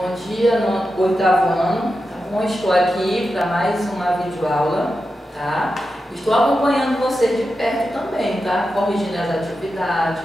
Bom dia, no oitavo ano, tá bom? Estou aqui para mais uma videoaula, tá? Estou acompanhando vocês de perto também, tá? Corrigindo as atividades.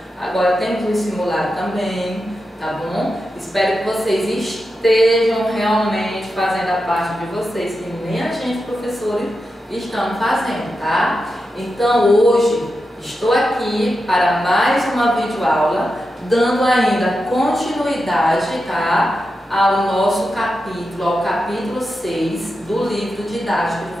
Agora temos o simulado também, tá bom? Espero que vocês estejam realmente fazendo a parte de vocês, que nem a gente, professores, estamos fazendo, tá? Então, hoje, estou aqui para mais uma videoaula dando ainda continuidade tá, ao nosso capítulo, ao capítulo 6 do livro didático de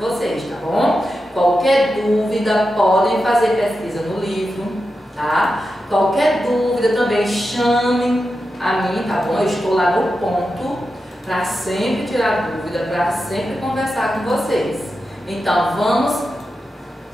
vocês, tá bom? Qualquer dúvida, podem fazer pesquisa no livro, tá? Qualquer dúvida também chame a mim, tá bom? Eu estou lá no ponto para sempre tirar dúvida, para sempre conversar com vocês. Então, vamos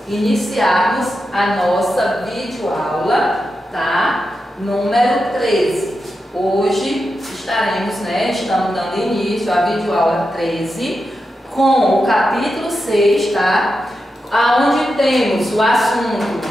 iniciarmos a nossa videoaula, tá? número 13. Hoje estaremos, né, estamos dando início à videoaula 13 com o capítulo 6, tá? Aonde temos o assunto,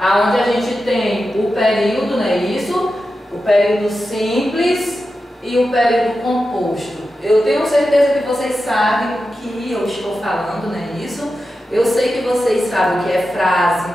aonde a gente tem o período, né, isso? O período simples e o período composto. Eu tenho certeza que vocês sabem o que eu estou falando, né, isso? Eu sei que vocês sabem o que é frase,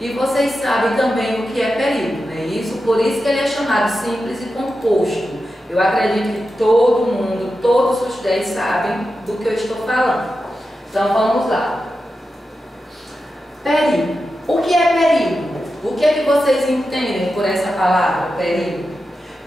e vocês sabem também o que é período, né? Isso, por isso que ele é chamado simples e composto. Eu acredito que todo mundo, todos os 10 sabem do que eu estou falando. Então vamos lá. Período. O que é período? O que é que vocês entendem por essa palavra, período?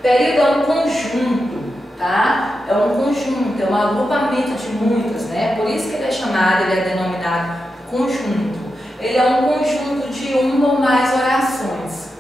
Período é um conjunto, tá? É um conjunto, é um agrupamento de muitas, né? Por isso que ele é chamado, ele é denominado conjunto ele é um conjunto de uma ou mais orações,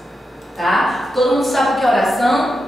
tá? Todo mundo sabe o que é oração?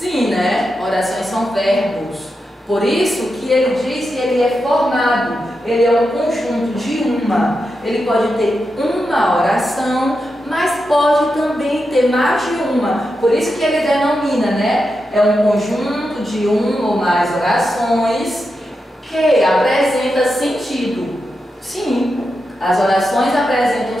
Sim, né? Orações são verbos. Por isso que ele diz que ele é formado, ele é um conjunto de uma. Ele pode ter uma oração, mas pode também ter mais de uma. Por isso que ele denomina, né? É um conjunto de uma ou mais orações que apresenta sentido. Sim, as orações apresentam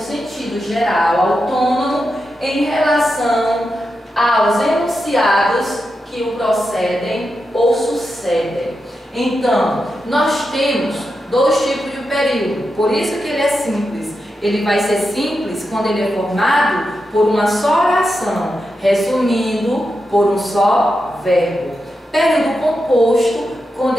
sentido geral autônomo em relação aos enunciados que o procedem ou sucedem. Então, nós temos dois tipos de período, por isso que ele é simples. Ele vai ser simples quando ele é formado por uma só oração, resumindo por um só verbo. Período composto, quando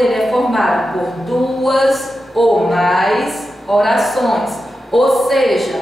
ele é formado por duas ou mais orações, ou seja,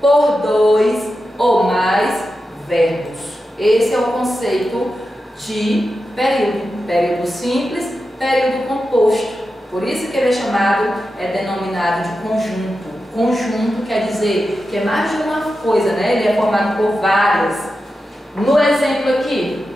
por dois ou mais verbos. Esse é o conceito de período, período simples, período composto. Por isso que ele é chamado, é denominado de conjunto. Conjunto quer dizer que é mais de uma coisa, né? Ele é formado por várias. No exemplo aqui,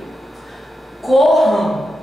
corram.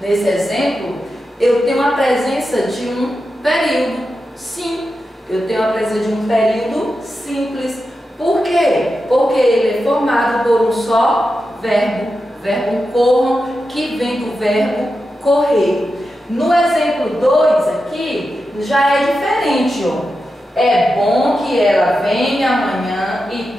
Nesse exemplo, eu tenho a presença de um período Sim, eu tenho a presença de um período simples. Por quê? Porque ele é formado por um só verbo, verbo corram, que vem do verbo correr. No exemplo 2 aqui, já é diferente, ó. É bom que ela venha amanhã e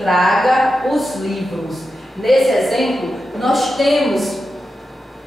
traga os livros. Nesse exemplo, nós temos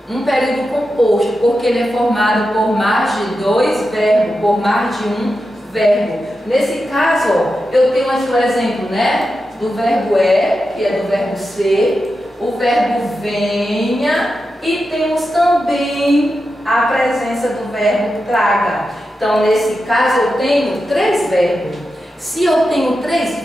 um período composto, porque ele é formado por mais de dois verbos, por mais de um verbo. Nesse caso, ó, eu tenho aqui o exemplo, né? Do verbo é, que é do verbo ser, o verbo venha e temos também a presença do verbo traga. Então, nesse caso, eu tenho três verbos. Se eu tenho três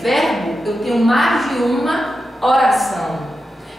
verbos, eu tenho mais de uma oração.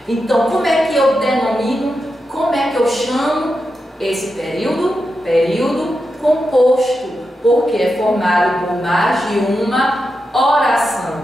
Então, como é que eu denomino como é que eu chamo esse período? Período composto, porque é formado por mais de uma oração.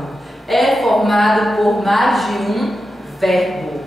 É formado por mais de um verbo.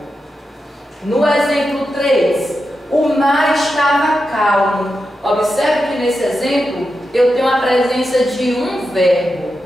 No exemplo 3, o mar estava calmo. Observe que nesse exemplo eu tenho a presença de um verbo.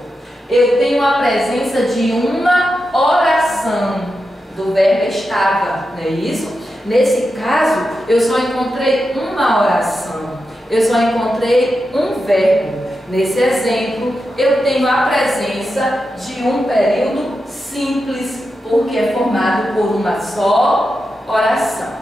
Eu tenho a presença de uma oração do verbo estava, não é isso? Nesse caso, eu só encontrei uma oração, eu só encontrei um verbo. Nesse exemplo, eu tenho a presença de um período simples, porque é formado por uma só oração.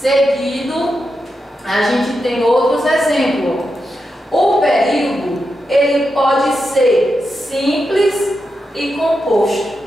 Seguido a gente tem outros exemplos. O período, ele pode ser simples e composto.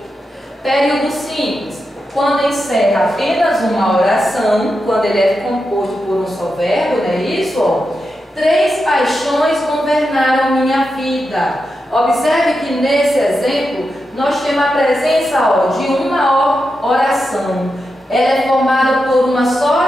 Período simples, quando encerra apenas uma oração, quando ele é composto por um só verbo, não é isso? Três paixões governaram minha vida. Observe que nesse exemplo nós temos a presença ó, de uma oração. Ela é formada por uma só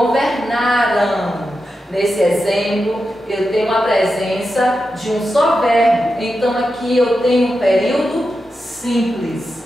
governaram. Nesse exemplo, eu tenho a presença de um só verbo. Então aqui eu tenho um período simples.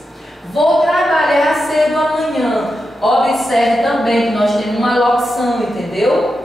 Vou trabalhar cedo amanhã. Observe também que nós temos uma locução, entendeu?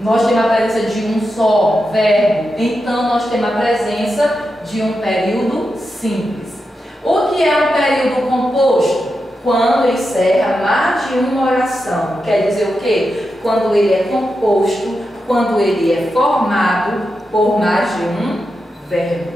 Nós temos a presença de um só verbo. Então nós temos a presença de um período simples. O que é um período composto? Quando encerra mais de uma oração. Quer dizer o quê? Quando ele é composto, quando ele é formado por mais de um verbo.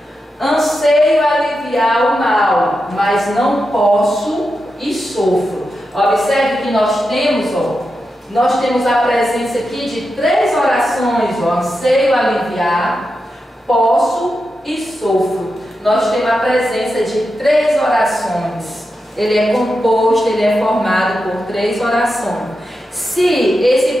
Anseio aliviar o mal, mas não posso e sofro. Observe que nós temos, ó, nós temos a presença aqui de três orações, ó, anseio aliviar, posso e sofro. Nós temos a presença de três orações. Ele é composto, ele é formado por três orações. Se esse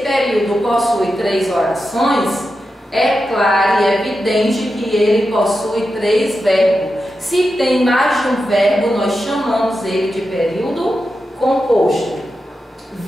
período possui três orações, é claro e evidente que ele possui três verbos. Se tem mais de um verbo, nós chamamos ele de período composto.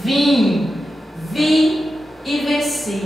Vim, vi e venci.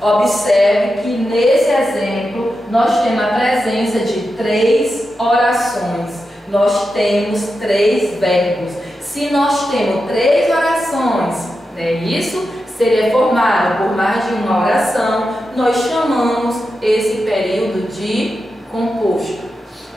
Observe que nesse exemplo nós temos a presença de três orações. Nós temos três verbos. Se nós temos três orações, é isso? Seria formado por mais de uma oração, nós chamamos esse período de composto.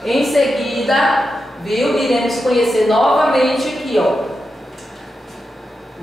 Em seguida, viu? Iremos conhecer novamente aqui, ó.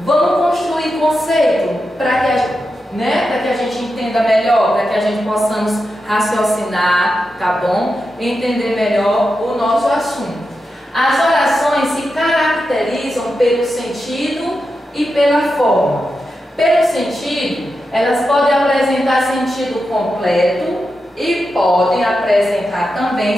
Vamos construir conceito para que a né? Para que a gente entenda melhor, para que a gente possamos raciocinar, tá bom? Entender melhor o nosso assunto. As orações se caracterizam pelo sentido e pela forma. Pelo sentido, elas podem apresentar sentido completo e podem apresentar também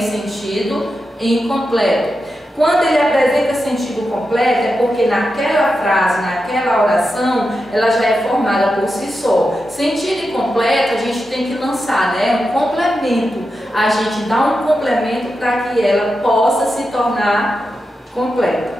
sentido incompleto. Quando ele apresenta sentido completo, é porque naquela frase, naquela oração, ela já é formada por si só. Sentido incompleto, a gente tem que lançar, né? Um complemento. A gente dá um complemento para que ela possa se tornar completa.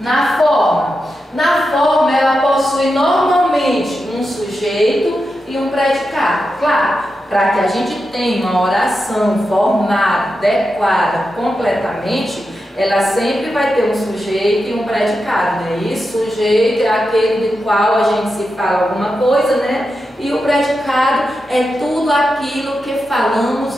Na forma. Na forma, ela possui normalmente um sujeito e um predicado. Claro, para que a gente tenha uma oração formada, adequada, completamente, ela sempre vai ter um sujeito e um predicado, né? E sujeito é aquele do qual a gente se fala alguma coisa, né? E o predicado é tudo aquilo que falamos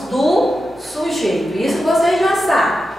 do sujeito. Isso vocês já sabem.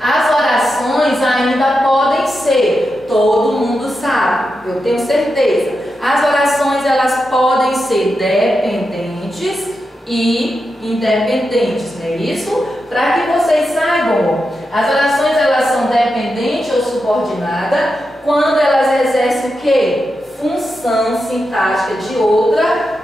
As orações ainda podem ser, todo mundo sabe, eu tenho certeza. As orações elas podem ser dependentes e independentes, não é isso? Para que vocês saibam, as orações elas são dependentes ou subordinadas quando elas exercem o quê? Função sintática de outra,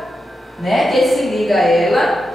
né? Que se liga a ela.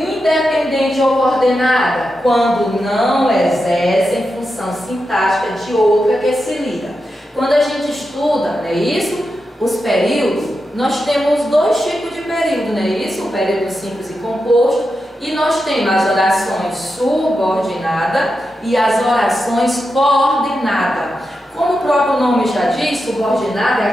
independente ou coordenada quando não exercem função sintática de outra que se liga. Quando a gente estuda, não é isso? Os períodos, nós temos dois tipos de período, não é isso? O período simples e composto e nós temos as orações subordinadas e as orações coordenadas. Como o próprio nome já diz, subordinada é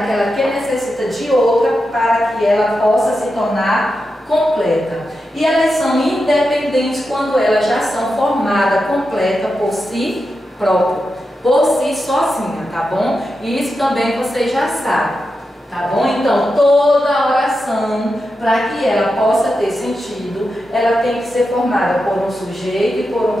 aquela que necessita de outra para que ela possa se tornar completa. E elas são independentes quando elas já são formadas completa por si própria, por si sozinha, tá bom? E isso também vocês já sabem. Tá bom? Então, toda oração, para que ela possa ter sentido, ela tem que ser formada por um sujeito e por um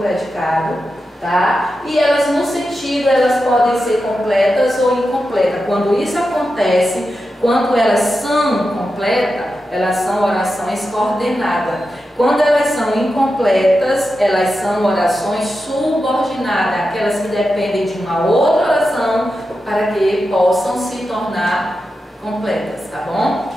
predicado, tá? E elas, no sentido, elas podem ser completas ou incompletas. Quando isso acontece, quando elas são completas, elas são orações coordenadas. Quando elas são incompletas, elas são orações subordinadas, aquelas que dependem de uma outra oração para que possam se tornar completas, tá bom?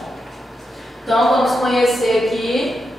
Então vamos conhecer aqui,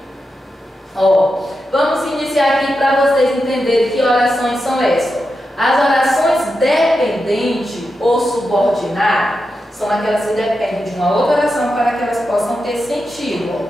ó, vamos iniciar aqui para vocês entenderem que orações são essas. As orações dependente ou subordinada são aquelas que dependem de uma outra oração para que elas possam ter sentido.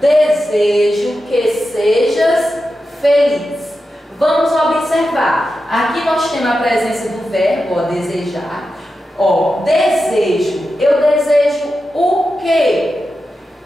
Desejo que sejas feliz. Vamos observar. Aqui nós temos a presença do verbo, ó, desejar. Ó, desejo. Eu desejo o quê?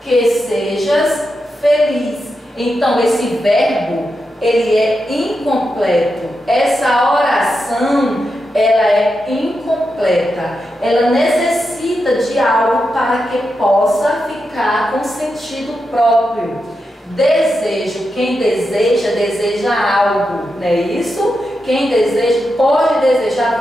Que sejas feliz. Então, esse verbo, ele é incompleto. Essa oração, ela é incompleta. Ela necessita de algo para que possa ficar com sentido próprio. Desejo, quem deseja, deseja algo, não é isso? Quem deseja pode desejar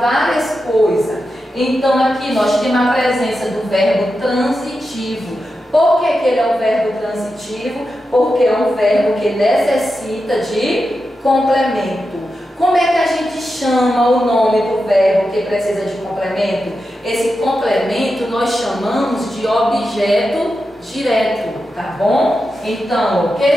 várias coisas. Então aqui nós temos a presença do verbo transitivo. Por que, que ele é um verbo transitivo? Porque é um verbo que necessita de complemento. Como é que a gente chama o nome do verbo que precisa de complemento? Esse complemento nós chamamos de objeto direto, tá bom? Então, que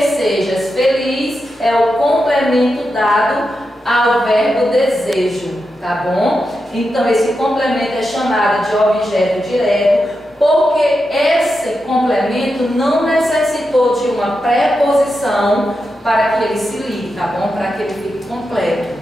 sejas feliz é o complemento dado ao verbo desejo, tá bom? Então, esse complemento é chamado de objeto direto, porque esse complemento não necessitou de uma preposição para que ele se ligue, tá bom? Para que ele fique completo.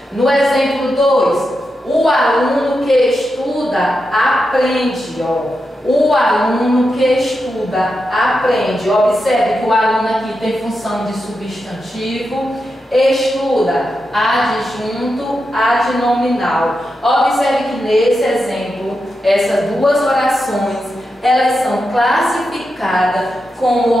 No exemplo 2, o aluno que estuda aprende, ó. O aluno que estuda aprende. Observe que o aluno aqui tem função de substantivo, estuda, adjunto, adnominal. Observe que nesse exemplo, essas duas orações, elas são classificadas como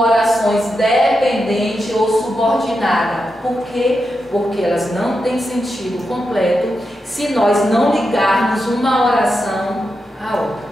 orações dependente ou subordinada. Por quê? Porque elas não têm sentido completo se nós não ligarmos uma oração à outra.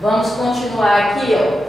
Vamos continuar aqui, ó.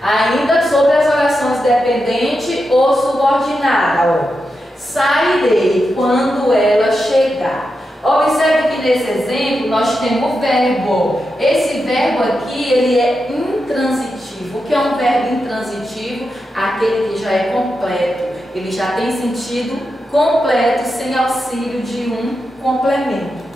Ainda sobre as orações dependente ou subordinada, ó. Sairei quando ela chegar. Observe que nesse exemplo nós temos o verbo. Esse verbo aqui, ele é intransitivo. O que é um verbo intransitivo? Aquele que já é completo. Ele já tem sentido completo, sem auxílio de um complemento.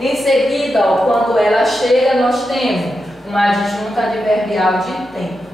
Em seguida, ó, quando ela chega, nós temos uma adjunta adverbial de tempo.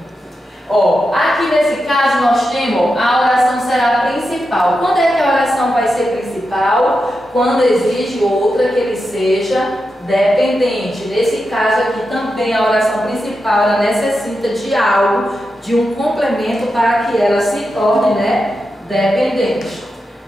Ó, aqui nesse caso nós temos a oração será principal. Quando é que a oração vai ser principal? Quando exige outra que ele seja dependente. Nesse caso aqui também a oração principal ela necessita de algo, de um complemento para que ela se torne né, dependente.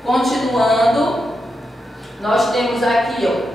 Continuando, nós temos aqui, ó,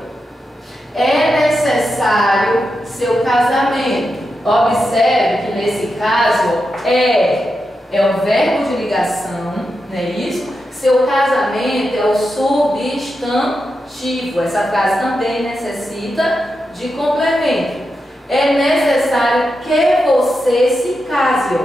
é necessário seu casamento. Observe que nesse caso é, é o verbo de ligação, não é isso? Seu casamento é o substantivo. Essa frase também necessita de complemento. É necessário que você se case.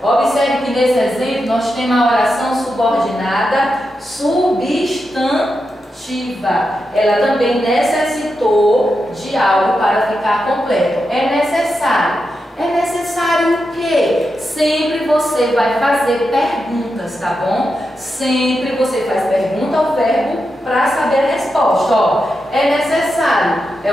Observe que nesse exemplo nós temos a oração subordinada substantivo ativa, ela também necessitou de algo para ficar completo. É necessário. É necessário o quê? Sempre você vai fazer perguntas, tá bom? Sempre você faz pergunta ao verbo para saber a resposta. Ó, é necessário. É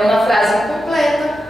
uma frase completa.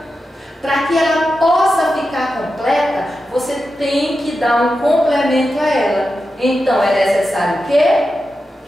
Para que ela possa ficar completa, você tem que dar um complemento a ela. Então, é necessário o quê?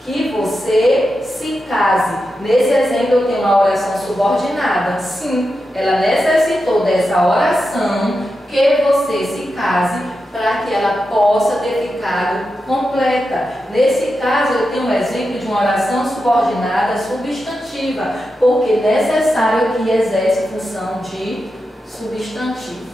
que você se case. Nesse exemplo, eu tenho uma oração subordinada. Sim, ela necessitou dessa oração que você se case para que ela possa ter ficado completa. Nesse caso, eu tenho um exemplo de uma oração subordinada substantiva, porque necessário que exerce função de substantivo.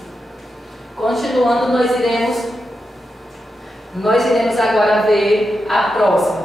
Continuando, nós iremos nós iremos agora ver a próxima.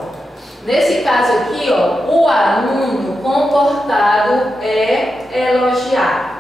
Nesse caso aqui, ó, o aluno comportado é elogiar.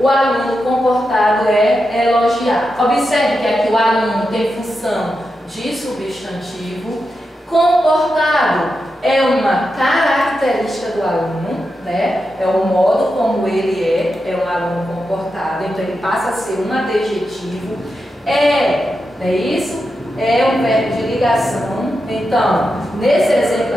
O aluno comportado é elogiar. Observe que aqui o aluno tem função de substantivo. Comportado é uma característica do aluno, né? É o modo como ele é, é um aluno comportado, então ele passa a ser um adjetivo. É, não é isso? É um verbo de ligação. Então, nesse exemplo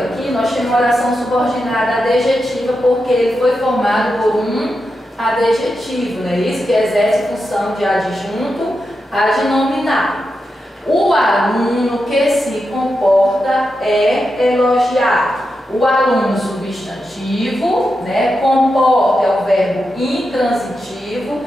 aqui, nós temos uma oração subordinada adjetiva porque ele foi formado por um adjetivo, não é isso? Que exerce função de adjunto adnominar. O aluno que se comporta é elogiado. O aluno substantivo, né, comporta é o verbo intransitivo,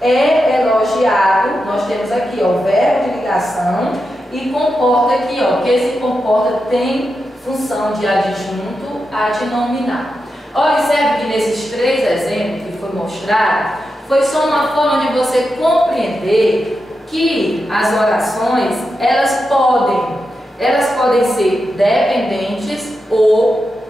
é elogiado, nós temos aqui ó, o verbo de ligação e comporta aqui, ó, que se comporta tem função de adjunto adnominar. Observe que nesses três exemplos que foi mostrado, foi só uma forma de você compreender que as orações, elas podem, elas podem ser dependentes ou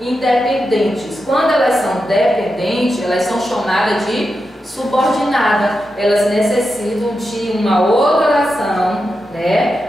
independentes. Quando elas são dependentes, elas são chamadas de subordinada. Elas necessitam de uma outra oração,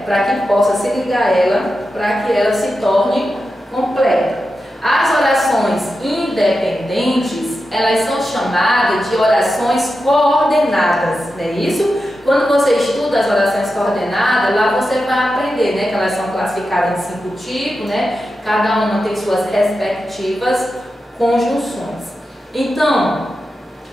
para que possa se ligar a ela, para que ela se torne completa. As orações independentes, elas são chamadas de orações coordenadas, não é isso? Quando você estuda as orações coordenadas, lá você vai aprender, né, que elas são classificadas em cinco tipos, né? Cada uma tem suas respectivas conjunções. Então,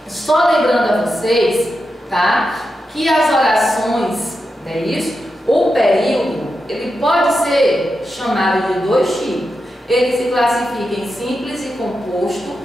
só lembrando a vocês, tá, que as orações, é isso? O período, ele pode ser chamado de dois tipos. Ele se classifica em simples e composto.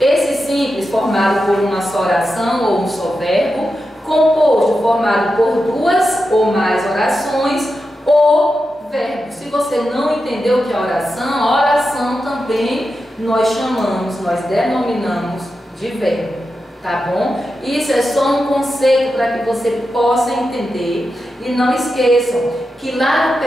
Esse simples formado por uma só oração ou um só verbo composto formado por duas ou mais orações ou verbo. Se você não entendeu o que é oração, oração também nós chamamos, nós denominamos de verbo. Tá bom? Isso é só um conceito para que você possa entender. E não esqueçam que lá no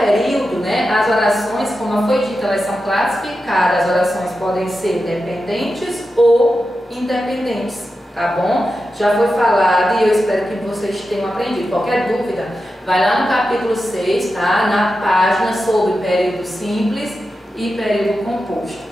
período, né, as orações, como foi dito, elas são classificadas. As orações podem ser dependentes ou independentes tá bom? Já foi falado e eu espero que vocês tenham aprendido. Qualquer dúvida, vai lá no capítulo 6, tá? Na página sobre período simples e período composto.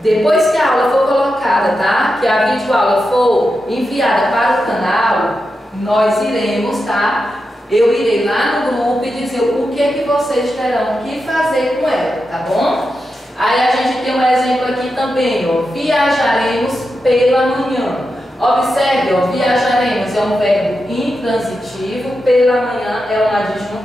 Depois que a aula for colocada, tá? Que a videoaula for enviada para o canal, nós iremos, tá? Eu irei lá no grupo e dizer o que que vocês terão que fazer com ela, tá bom? Aí a gente tem um exemplo aqui também, ó. Viajaremos pela manhã. Observe, ó, viajaremos é um verbo intransitivo, pela manhã é um adjunto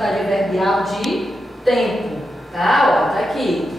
adverbial de tempo, tá? Ó, tá aqui.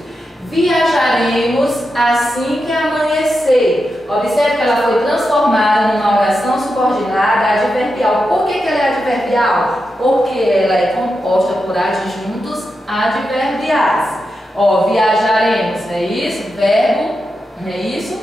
Viajaremos assim que amanhecer. Observe que ela foi transformada numa oração subordinada adverbial. Por que, que ela é adverbial? Porque ela é composta por adjuntos adverbiais. Ó, viajaremos, é isso? Verbo, não é isso?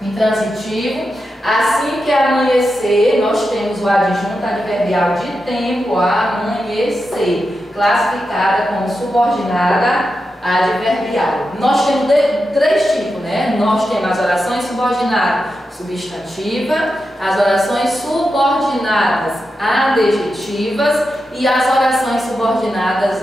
Intransitivo. Assim que amanhecer, nós temos o adjunto adverbial de tempo, amanhecer, classificada como subordinada adverbial. Nós temos três tipos, né? Nós temos as orações subordinadas substantiva, as orações subordinadas adjetivas e as orações subordinadas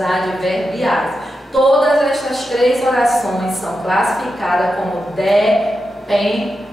adverbiais. Todas estas três orações são classificadas como dependente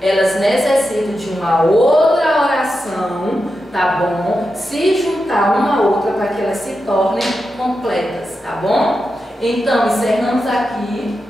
elas necessitam de uma outra oração, tá bom? Se juntar uma a outra para que elas se tornem completas, tá bom? Então, encerramos aqui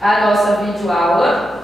a nossa videoaula.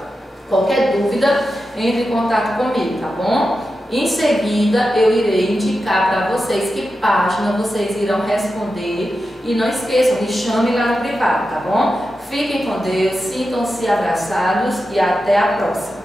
Qualquer dúvida, entre em contato comigo, tá bom? Em seguida, eu irei indicar para vocês que página vocês irão responder. E não esqueçam, me chame lá no privado, tá bom? Fiquem com Deus, sintam-se abraçados e até a próxima.